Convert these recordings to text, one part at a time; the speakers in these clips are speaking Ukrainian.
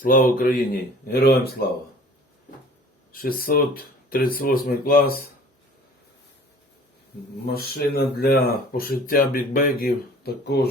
Слава Україні! Героям слава! 638 клас. Машина для пошиття бікбегів також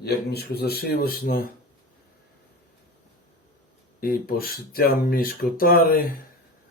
як мішкозашивочна. І пошиття мішкотари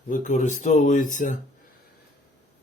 використовується.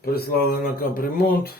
Прислали на капремонт.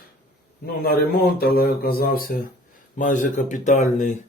Ну, на ремонт, але оказався майже капітальний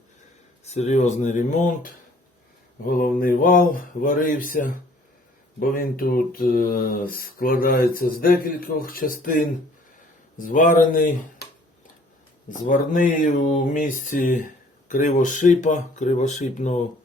серйозний ремонт. Головний вал варився, бо він тут е, складається з декількох частин. Зварений, зварний у місці кривошипа, кривошипного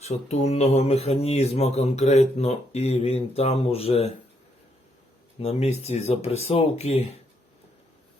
шатунного механізму конкретно, і він там уже на місці запресовки.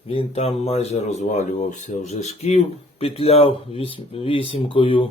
Він там майже розвалювався. Вже шків петляв вісімкою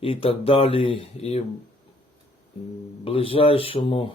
і так далі. І в ближайшому,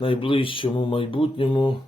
найближчому майбутньому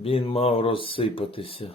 він мав розсипатися.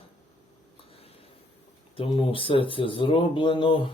Тому все це зроблено.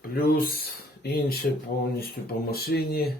Плюс інше повністю по машині.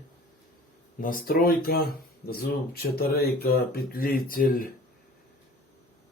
Настройка, зубчата рейка, петлитель.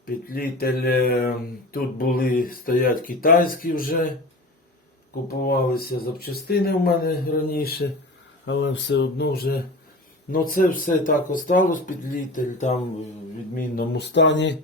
Петлитель. е, Тут були стоять китайські вже. Купувалися запчастини в мене раніше, але все одно вже. Ну це все так осталось, петлитель там в відмінному стані.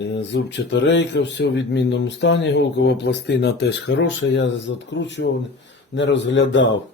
Е, Зубчата рейка, все в відмінному стані. Голкова пластина теж хороша, я відкручував, не розглядав.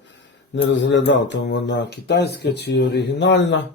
Не розглядав, там вона китайська чи оригінальна,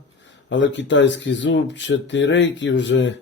але китайські зубчаті рейки вже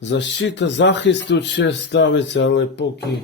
защита, захист тут ще ставиться, але поки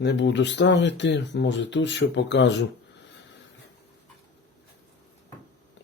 не буду ставити, може тут що покажу.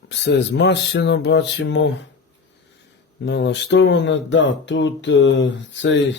Все змащено, бачимо. Налаштовано. Да, тут е, цей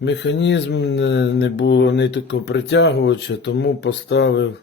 механізм не, не було не тільки притягувача, тому поставив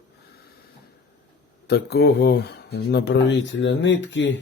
такого направителя нитки,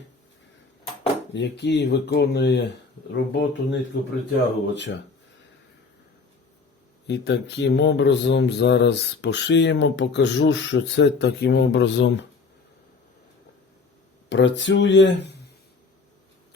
який виконує роботу ниткопритягувача. І таким образом зараз пошиємо, покажу, що це таким образом працює.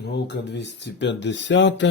Голка 250.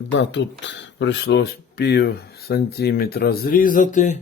Да, тут прийшлось пів сантиметра зрізати.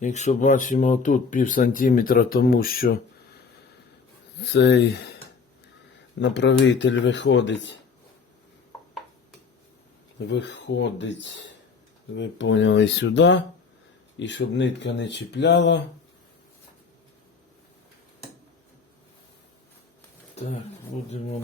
Якщо бачимо, тут пів сантиметра, тому що цей направитель виходить. Виходить, ви поняли, сюди. І щоб нитка не чіпляла. Так, будемо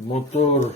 мотор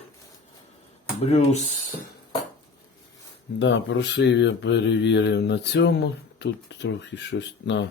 Брюс. Да, прошив я перевірив на цьому. Тут трохи щось на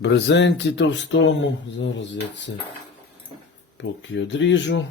брезенті товстому. Зараз я це поки одріжу.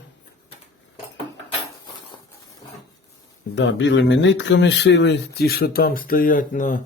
Да, білими нитками шили, ті, що там стоять на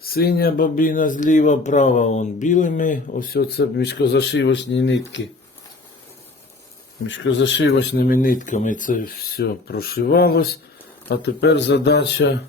синя бобіна зліва, права вон білими. Ось оце мішкозашивочні нитки. Мішкозашивочними нитками це все прошивалось. А тепер задача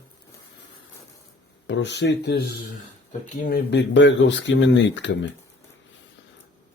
прошити ж такими бікбеговськими нитками.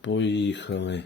Поїхали.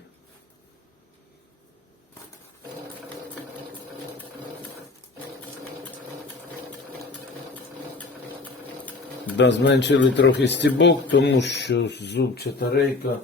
Да, зменшили трохи стібок, тому що зубчата рейка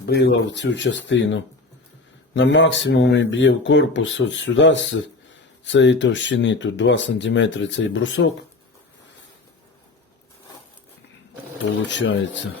била в цю частину. На максимумі б'є в корпус от сюди з цієї товщини, тут 2 см цей брусок. Получається.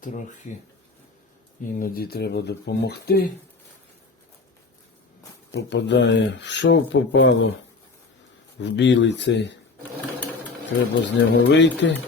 Трохи іноді треба допомогти. Попадає в шов попало в білий цей. Треба з нього вийти.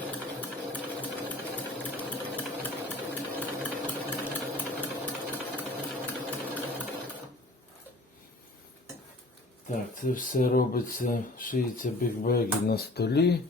Це все робиться, шиється бігбеги на столі.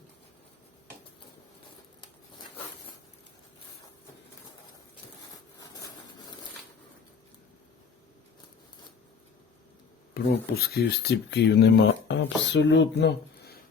Пропусків стіпків нема абсолютно.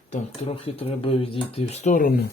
Так, трохи треба відійти в сторону,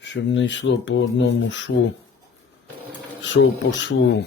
щоб не йшло по одному шву, шов по шву.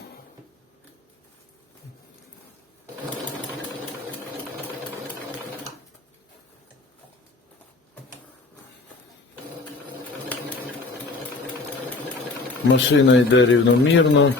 Машина йде рівномірно,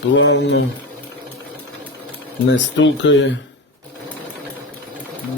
плавно, не стукає.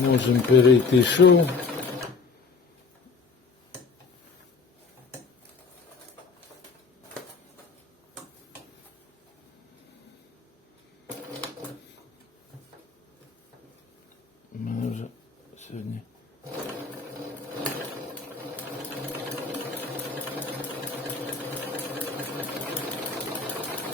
Можемо перейти шов. У мене вже сьогодні.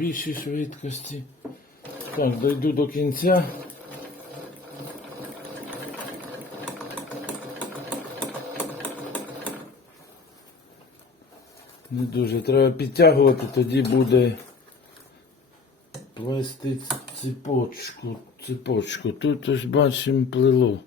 Більшій швидкості. Так, дойду до кінця. Не дуже треба підтягувати, тоді буде плести цепочку. цепочку. Тут ось бачимо плило.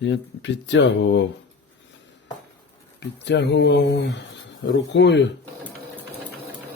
Я підтягував. Підтягував рукою,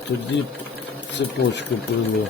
тоді цепочку плило.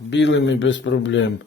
Білими без проблем.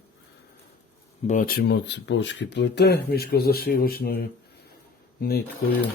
Бачимо цепочки плете мішкозашивочною ниткою.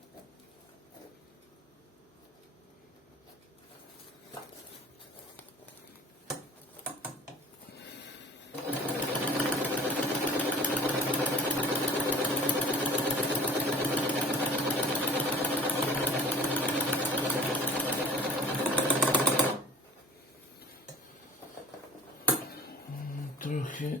Трохи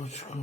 цепочку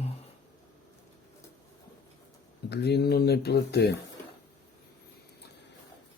длинну не плети.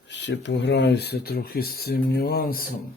Ще пограюся трохи з цим нюансом.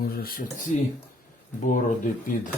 Може ще ці бороди під,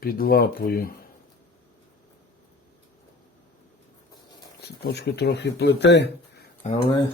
під лапою. Цепочку трохи плете, але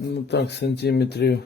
ну так, сантиметрів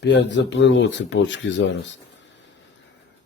5 заплило цепочки зараз.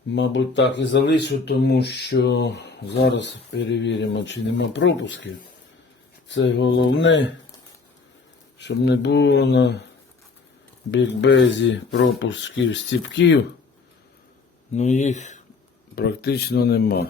Мабуть, так і залишу, тому що зараз перевіримо, чи нема пропусків. Це головне, щоб не було на бікбезі пропусків стіпків. Ну їх практично нема.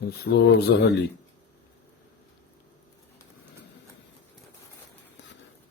От слова взагалі.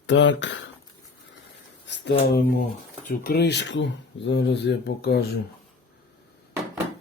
Так, ставимо цю кришку. Зараз я покажу.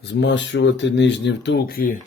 Змащувати нижні втулки.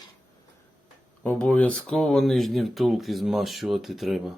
Обов'язково нижні втулки змащувати треба.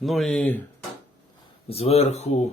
Ну і зверху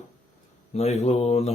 на ігло- на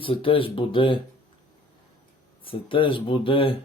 це теж буде. Це теж буде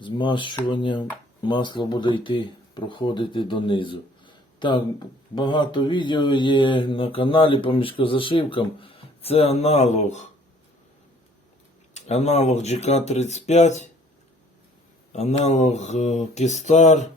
змащування. Масло буде йти, проходити донизу. Так, багато відео є на каналі по мішкозашивкам. Це аналог аналог GK35, аналог е, Кістар,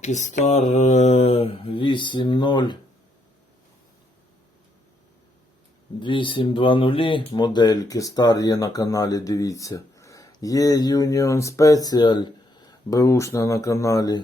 Кістар е, 8.0 820 модель Кістар є на каналі, дивіться. Є Union Special Бушна на каналі.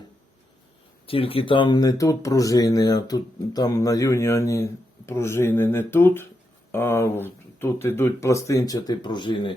Тільки там не тут пружини, а тут там на юніоні пружини не тут, а тут ідуть пластинчаті пружини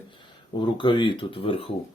в рукаві тут вверху.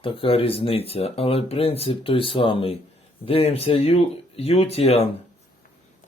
Така різниця. Але принцип той самий. Дивимося Ю, Ютіан,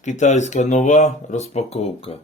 китайська нова розпаковка.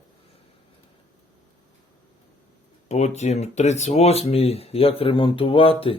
Потім 38-й, як ремонтувати.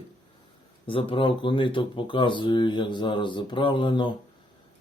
Заправку ниток показую, як зараз заправлено.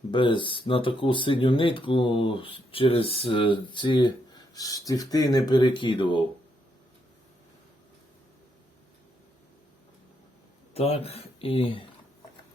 Без, на таку синю нитку через е, ці штифти не перекидував. Так, і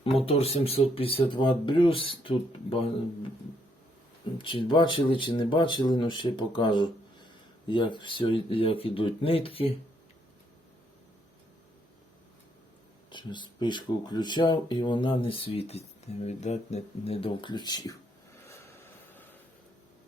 мотор 750 Вт блюз. Тут чи бачили, чи не бачили, ну ще покажу, як все, як ідуть нитки. Що спишку включав і вона не світить. Не видать, не, не довключив.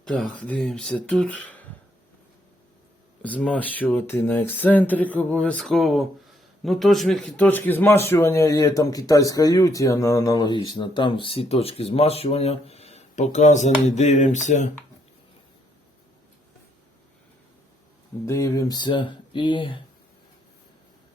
Так, дивимося тут. Змащувати на ексцентрик обов'язково. Ну, точки, точки змащування є там китайська юті, вона аналогічна. Там всі точки змащування показані. Дивимося. Дивимося і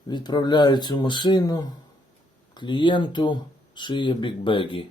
відправляю цю машину клієнту шиє бікбегі.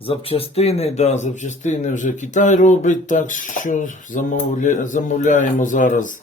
Запчастини, да, запчастини вже Китай робить, так що замовля... замовляємо зараз.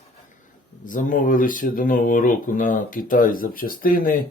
Замовили ще до Нового року на Китай запчастини.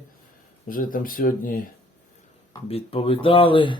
Вже там сьогодні відповідали,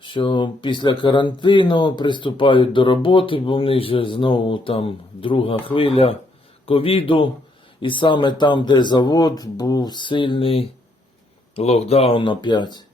що після карантину приступають до роботи, бо в них же знову там друга хвиля ковіду. І саме там, де завод, був сильний локдаун опять.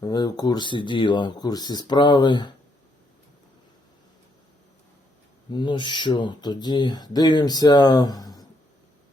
Ви в курсі діла, в курсі справи. Ну що, тоді дивимося,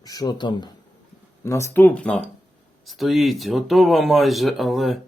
що там. Наступна стоїть готова майже, але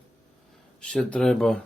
ще треба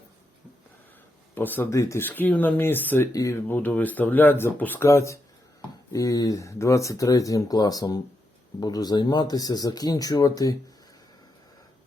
посадити шків на місце і буду виставляти, запускати. І 23 класом буду займатися, закінчувати.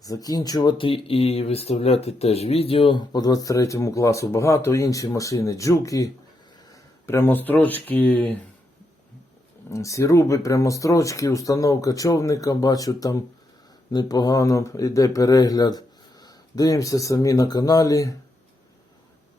Закінчувати і виставляти теж відео по 23 класу. Багато інші машини, джуки, прямострочки, сіруби, прямострочки, установка човника, бачу там непогано йде перегляд. Дивимося самі на каналі,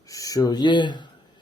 що є,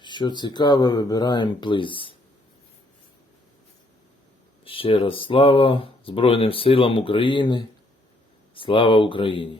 що цікаве, вибираємо плиз. Ще раз слава Збройним силам України. Слава Україні!